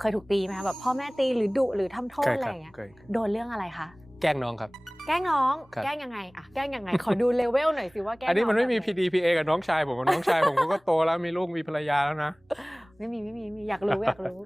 เคยถูกตีไหมคะแบบพ่อแม่ตีหรือดุหรือทำโทษเคยอะไรคอรับย่างเงี้ยเคยโดนเรื่องอะไรคะแกล้งน้องครับ แกล้งน้องครับแกล้งยังไงอะแกล้งยังไง ขอดูเลเวลหน่อยสิว่าแกล้งอันนี้มันไม่มีงแบบห PDPA กับน้องชายผมน้องชายผมเขาก็โตแล้วมีลูกมีภรรยาแล้วนะ ไม่มีไม่มีไม่มีอยากรู้อยากรู้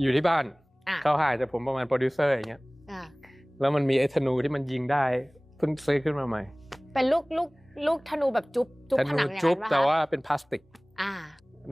อยู่ที่บ้านอะเขาห่างจากผมประมาณโปรดิวเซอร์อย่างเงี้ยอะแล้วมันมีไอ้ธนูที่มันยิงได้เพิ่งซื้อขึ้นมาใหม่ เป็นลูกลูกลูกธนูแบบจุ๊บจุ๊บธผนูนังอย่างจุ๊บนั้นปะคะแต่ว่าเป็นพลาสติก อ่า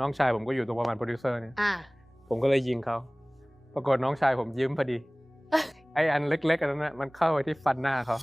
น้องชายผมก็อยู่ตรงประมาณโปรดิวเซอร์เนี่ยอ่า ผมก็เลยยิงเขา ปรากฏน้องชายผมยืมพอดี ไอ้อันเล็กๆอันนั้นนะมันเข้าไปที่ฟันหน้าเขา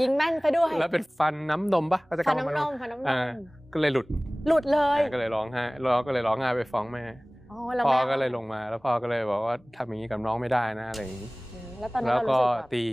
ยิงแม่นซะด้วยแล้วเป็นฟันน้ำนมปะก็จะฟันเข้ามาน้ำนมฟันน้ำนอ่ามก็เลยหลุดหลุดเลยอ่าก็เลยร้องไห้ร้องก็เลยร้องไห้ไปฟ้องแม่ อ๋อแล้วพ่อแม่ก็เลยลงมาแล้วพ่อก็เลยบอกว่าทำอย่างนี้กับน้องไม่ได้นะอะไรอย่างนี้ อืมแล้วตอนนั้นแล้วเราก็รู้สึกแบบตี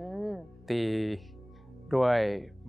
อืมตีด้วย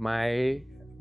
ไม้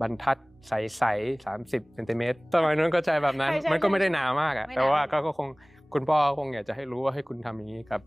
บรรทัดใสๆสามสิบเซนติเมตรสมัยนั้นก็ใจแบบนั้นใช่ใช่มันก็ไม่ได้ใช่หนามากอะไม่หนาแต่ว่าก็ก็คงคุณพ่อคงอยากจะให้รู้ว่าให้คุณทำอย่างนี้กับ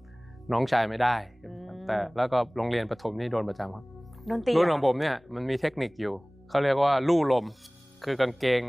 น้องชายไม่ได้ แต่แล้วก็โรงเรียนประถมนี่โดนประจำครับโดนตีรุ่นเหขรองผมเนี่ยมันมีเทคนิคอยู่เขาเรียกว่าลู่ลม คือกางเกง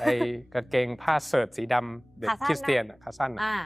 ไอ้กางเกงผ้าเชิ้ตสีดำเด็กคริสเตียนอะขาสั้นอะอ่า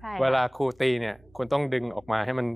ใช่เวลาครูตีเนี่ยคุณต้องดึงออกมาให้มัน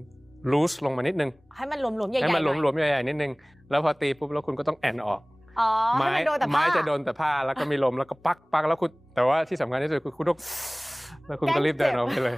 ลูสลงมานิดนึง ให้มันหลวมๆใหญ่ๆให้มันหน่อยลวมๆใหญ่ๆนิดนึง แล้วพอตีปุ๊บแล้วคุณก็ต้องแอนออก อ๋อไม้ให้นโดนแต่ผ้า ไม้จะโดนแต่ผ้าแล้วก็มีลมแล้วก็ปักปักแล้วคุณแต่ว่าที่สำคัญที่สุดคือคุณต้องแล้วคุณก็รีบเดินออกไปเลย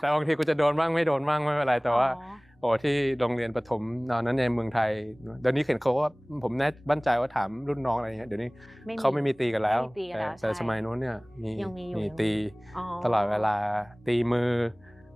แต่บางทีกูจะโดนบ้างไม่โดนบ้างไม่เป็นไรแต่ว่าอ๋อโอ้ที่โรงเรียนประถมตอนนั้นในเมืองไทย เดี๋ยวนี้เห็นเขาว่าผมแน่มั่นใจว่าถามรุ่นน้องอะไรเงี้ยเดี๋ยวนี้เขาไม่มีตีกันแล้ว ไม่มีตีกันแต่แล้วแต่ใช่สมัยนู้นเนี่ยมียังมีอยู่มียังมีตีอ๋อ ตลอดเวลาตีมือ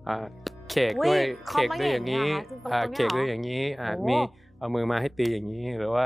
อ่าเคกอุ๊ยด้วยเขาเคกไม่ด้วยอย่างนี้เห็นเหรอคะอ่าตรงๆเคกด้วยเนี่ยเหรออย่างนี้อ่าโอ้ มีเอามือมาให้ตีอย่างนี้หรือว่า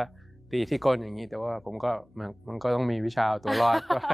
ตีที่ก้นอย่างนี้ แต่ว่าผมก็มันมันก็ต้องมีวิชาเอาตัวรอดว่า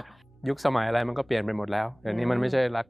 ยุคสมัยอะไรมันก็เปลี่ยนไปหมดแล้วเดี๋ยวนี้มันไม่ใช่รัก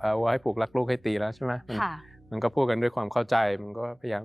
เอาไว้ผูกรักลูกให้ตีแล้วใช่ไหมมันค่ะมันก็พูดกันด้วยความเข้าใจ มันก็พยายาม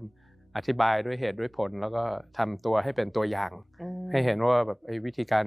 อธิบายด้วยเหตุด้วยผล แล้วก็ทำตัวให้เป็นตัวอย่างอืมให้เห็นว่าแบบไอ้วิธีการ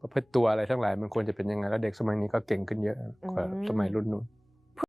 ประพฤติตัวอะไรทั้งหลาย มันควรจะเป็นยังไงแล้วเด็กสมัยนี้ก็เก่งขึ้นเยอะกว่าสมัยรุ่นนู้น